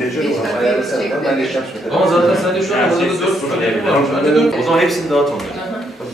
Ben. Ama zaten sadece şu an Her odada şey 4 sıfır tane devre. var. Bence 4. O zaman hepsini dağıt onları.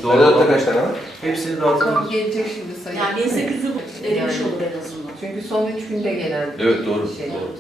Tabii Vedat'ta olan. kaç tane var? Hepsini dağıtalım. Tamam gelecek şimdi sayı. Yani 1800'ü erimiş Yani. olur en azından. Çünkü son üç günde gelen Evet doğru. şey. doğru.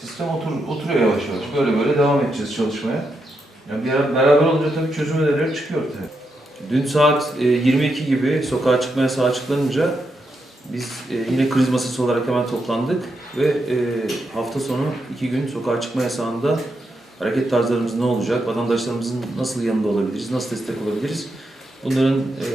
Sistem otur, oturuyor yavaş yavaş. Böyle böyle devam edeceğiz çalışmaya. Yani bir ara- beraber olunca tabii çözüm önerileri çıkıyor ortaya. Dün saat e, 22 gibi sokağa çıkma yasağı açıklanınca biz e, yine kriz masası olarak hemen toplandık ve e, hafta sonu iki gün sokağa çıkma yasağında hareket tarzlarımız ne olacak, vatandaşlarımızın nasıl yanında olabiliriz, nasıl destek olabiliriz bunların e,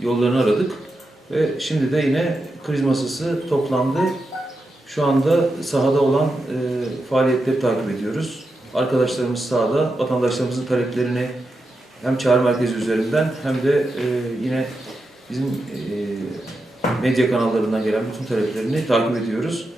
yollarını aradık ve şimdi de yine kriz masası toplandı. Şu anda sahada olan e, faaliyetleri takip ediyoruz. Arkadaşlarımız sahada, vatandaşlarımızın taleplerini hem çağrı merkezi üzerinden hem de e, yine bizim e, medya kanallarından gelen bütün taleplerini takip ediyoruz.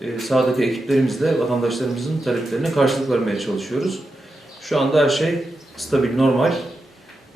E, sahadaki ekiplerimizle vatandaşlarımızın taleplerine karşılık vermeye çalışıyoruz. Şu anda her şey stabil, normal.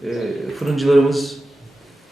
E, fırıncılarımız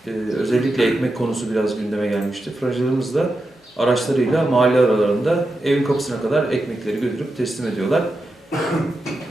e, özellikle ekmek konusu biraz gündeme gelmişti. Fırıncılarımız da araçlarıyla mahalle aralarında evin kapısına kadar ekmekleri götürüp teslim ediyorlar.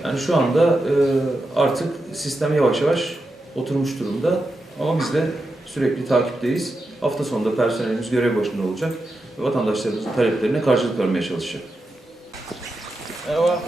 Yani şu anda e, artık sistem yavaş yavaş oturmuş durumda ama biz de sürekli takipteyiz. Hafta sonunda personelimiz görev başında olacak ve vatandaşlarımızın taleplerine karşılık vermeye çalışacak. Merhaba.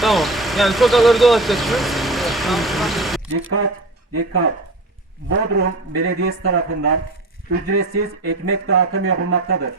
Tamam. Yani sokakları dolaşacaksın. Dikkat, dikkat. Bodrum Belediyesi tarafından ücretsiz ekmek dağıtım yapılmaktadır.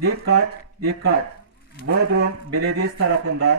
Dikkat, dikkat. Bodrum Belediyesi tarafından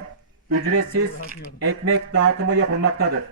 ücretsiz ekmek dağıtımı yapılmaktadır.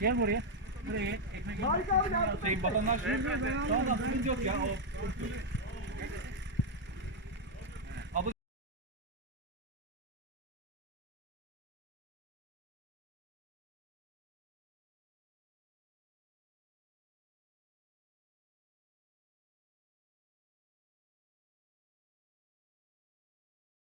Gel buraya. Buraya ekmek. Abi. Vatandaş. Tamam, sıkıntı yok ya.